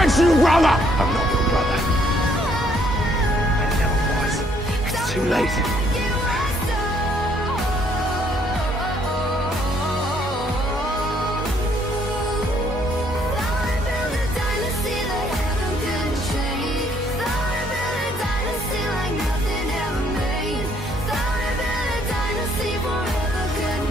aren't you, brother? I'm not your brother. I never was. It's too late.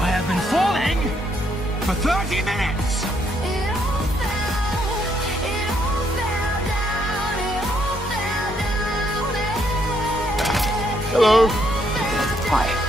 I have been falling for 30 minutes! Hello. Hi.